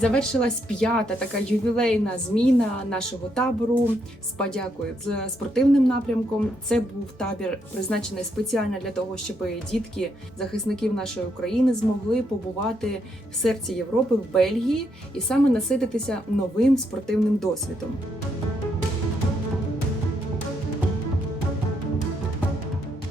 Завершилась п'ята така ювілейна зміна нашого табору з подякою з спортивним напрямком. Це був табір, призначений спеціально для того, щоб дітки захисників нашої України змогли побувати в серці Європи в Бельгії і саме насититися новим спортивним досвідом.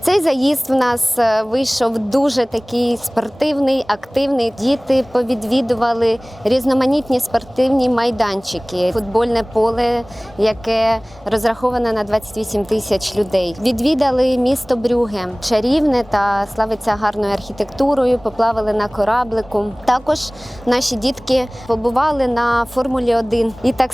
Цей заїзд в нас е, вийшов дуже такий спортивний, активний. Діти повідвідували різноманітні спортивні майданчики, футбольне поле, яке розраховане на 28 тисяч людей. Відвідали місто Брюге, чарівне та славиться гарною архітектурою. Поплавали на кораблику. Також наші дітки побували на Формулі 1 і так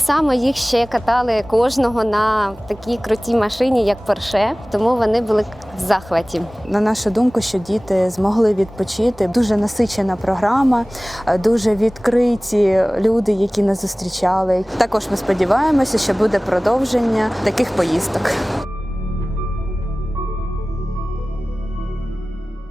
само їх ще катали кожного на такій крутій машині, як Порше. Тому вони були в захваті. На нашу думку, що діти змогли відпочити. Дуже насичена програма, е, дуже відкриті люди, які нас зустрічали. Також ми сподіваємося, що буде продовження таких поїздок.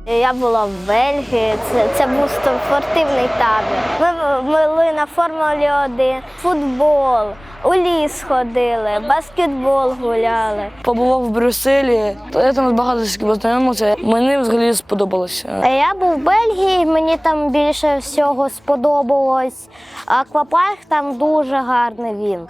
Я була в Бельгії, це, це був спортивний табір. Ми були на Формулі 1, футбол, у ліс ходили, баскетбол гуляли. побував в Брюсселі, я там багато з ким познайомився. Мені взагалі сподобалося. Я був в Бельгії, мені там більше всього сподобалось. Аквапарк там дуже гарний він.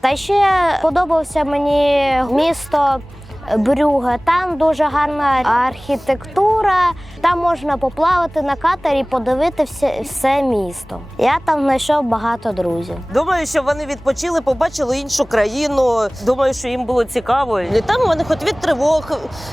Та ще подобався мені місто Брюге. Там дуже гарна архітектура. Там можна поплавати на катері, подивити все, все місто. Я там знайшов багато друзів. Думаю, що вони відпочили, побачили іншу країну. Думаю, що їм було цікаво. І там вони хоч від тривог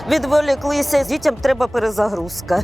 відволіклися. Дітям треба перезагрузка.